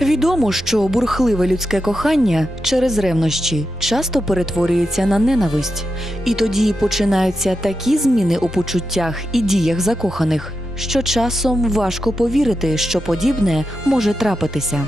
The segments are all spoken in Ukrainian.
Відомо, що бурхливе людське кохання через ревнощі часто перетворюється на ненависть, і тоді починаються такі зміни у почуттях і діях закоханих, що часом важко повірити, що подібне може трапитися.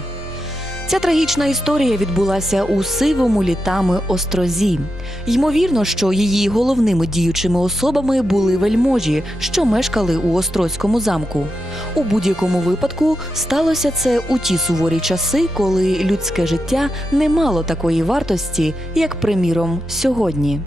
Ця трагічна історія відбулася у сивому літами острозі. Ймовірно, що її головними діючими особами були вельможі, що мешкали у Острозькому замку. У будь-якому випадку сталося це у ті суворі часи, коли людське життя не мало такої вартості, як, приміром, сьогодні.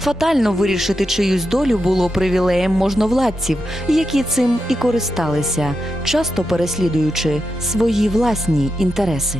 Фатально вирішити чиюсь долю було привілеєм можновладців, які цим і користалися, часто переслідуючи свої власні інтереси.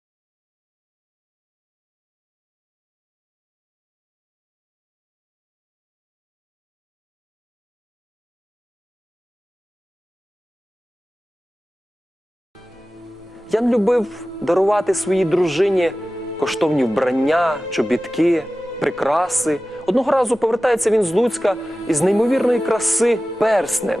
Ян любив дарувати своїй дружині коштовні вбрання, чобітки, прикраси. Одного разу повертається він з Луцька із неймовірної краси перснем.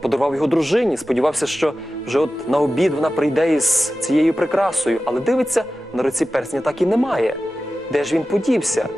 Подарував його дружині, сподівався, що вже от на обід вона прийде із цією прикрасою, але дивиться, на руці персня так і немає. Де ж він подівся?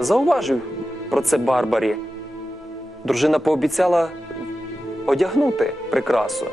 Зауважив про це Барбарі. Дружина пообіцяла одягнути прикрасу.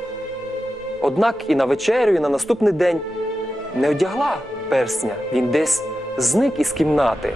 Однак і на вечерю, і на наступний день не одягла персня. Він десь зник із кімнати.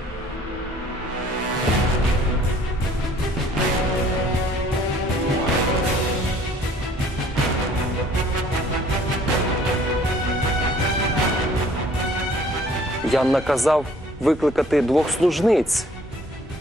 Ян наказав викликати двох служниць,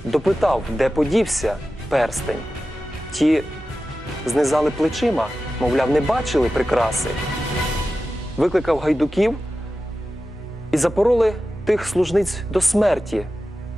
допитав, де подівся перстень. Ті знизали плечима, мовляв, не бачили прикраси. Викликав гайдуків і запороли тих служниць до смерті,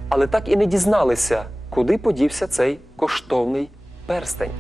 але так і не дізналися, куди подівся цей коштовний перстень.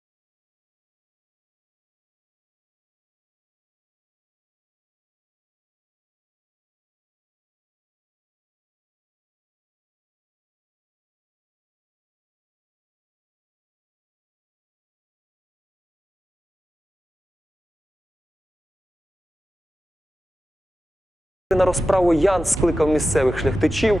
На розправу Ян скликав місцевих шляхтичів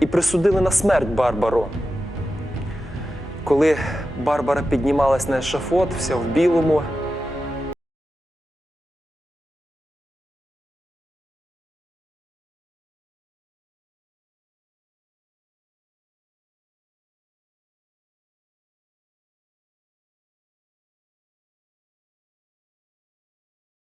і присудили на смерть Барбару. Коли Барбара піднімалась на ешафот, вся в білому,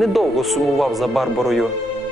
недовго сумував за Барбарою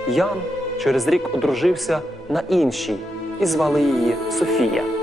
Ян, через рік одружився на іншій і звали її Софія.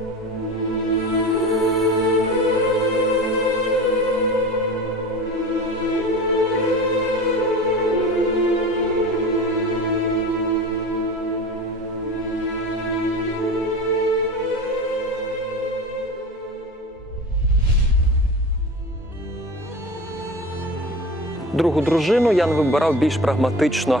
Другу дружину Ян вибирав більш прагматично.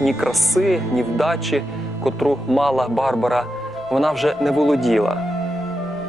Ні краси, ні вдачі, котру мала Барбара, вона вже не володіла.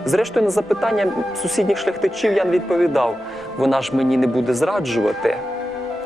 Зрештою, на запитання сусідніх шляхтичів Ян відповідав: вона ж мені не буде зраджувати.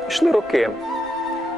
Йшли роки.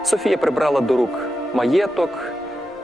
Софія прибрала до рук маєток,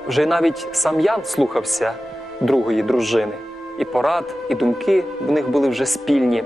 вже навіть сам Ян слухався другої дружини. І порад, і думки в них були вже спільні.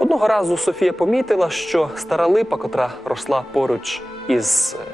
Одного разу Софія помітила, що стара липа, котра росла поруч із е,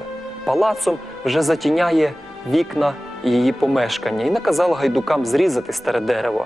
палацом, вже затіняє вікна її помешкання і наказала гайдукам зрізати старе дерево.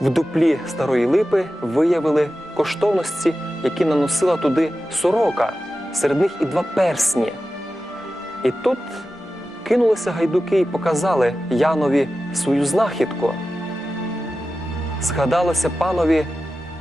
В дуплі старої липи виявили коштовності, які наносила туди сорока, серед них і два персні. І тут кинулися гайдуки і показали Янові свою знахідку згадалося панові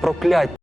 прокляття.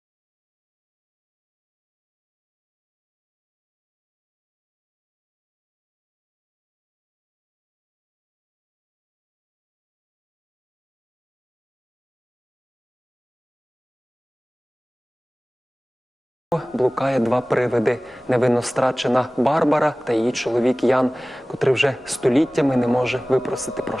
Блукає два привиди: невинно страчена Барбара та її чоловік Ян, котрий вже століттями не може випросити про.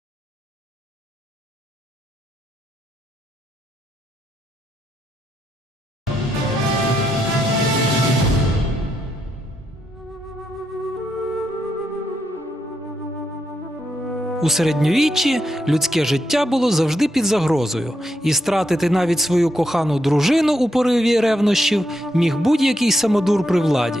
У середньовіччі людське життя було завжди під загрозою, і стратити навіть свою кохану дружину у пориві ревнощів міг будь-який самодур при владі.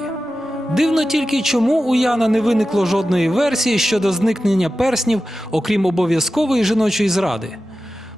Дивно тільки, чому у Яна не виникло жодної версії щодо зникнення перснів, окрім обов'язкової жіночої зради.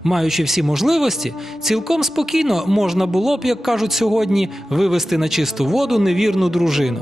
Маючи всі можливості, цілком спокійно можна було б, як кажуть сьогодні, вивести на чисту воду невірну дружину.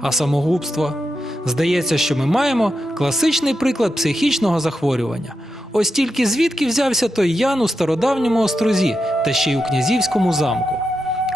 А самогубство? Здається, що ми маємо класичний приклад психічного захворювання. Ось тільки звідки взявся той Ян у стародавньому острозі та ще й у князівському замку.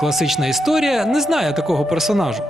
Класична історія не знає такого персонажу.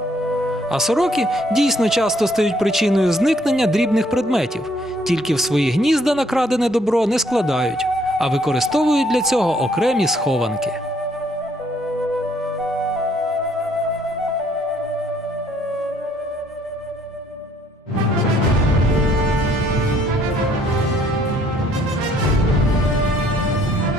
А сороки дійсно часто стають причиною зникнення дрібних предметів, тільки в свої гнізда накрадене добро не складають, а використовують для цього окремі схованки.